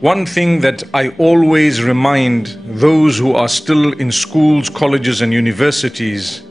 One thing that I always remind those who are still in schools, colleges, and universities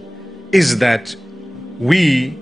is that we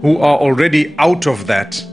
who are already out of that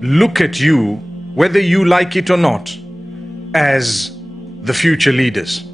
look at you, whether you like it or not, as the future leaders.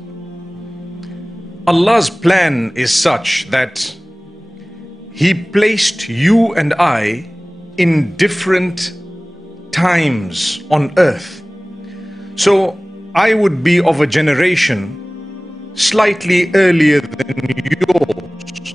Allah's plan is such that He placed you and I in different times on earth so I would be of a generation slightly earlier than yours.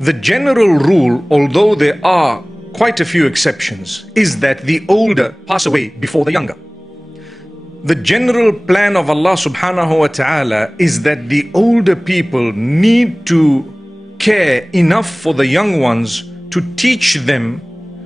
The general rule, although there are quite a few exceptions, is that the older pass away before the younger. The general plan of Allah subhanahu wa ta'ala is that the older people need to care enough for the young ones to teach them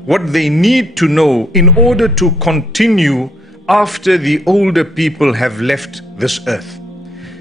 what they need to know in order to continue after the older people have left this earth.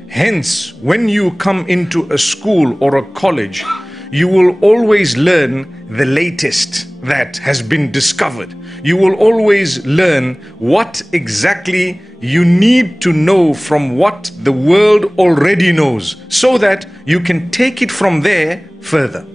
Hence, when you come into a school or a college, you will always learn the latest that has been discovered. You will always learn what exactly you need to know from what the world already knows so that you can take it from there further.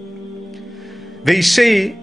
They say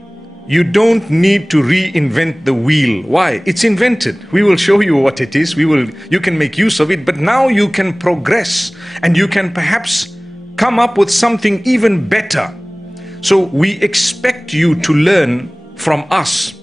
you don't need to reinvent the wheel. Why? It's invented. We will show you what it is. We will you can make use of it, but now you can progress and you can perhaps come up with something even better. So we expect you to learn from us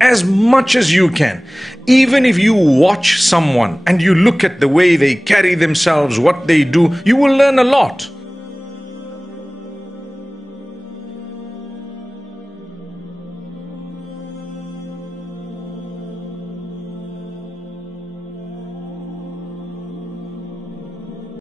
as much as you can. Even if you watch someone and you look at the way they carry themselves, what they do, you will learn a lot.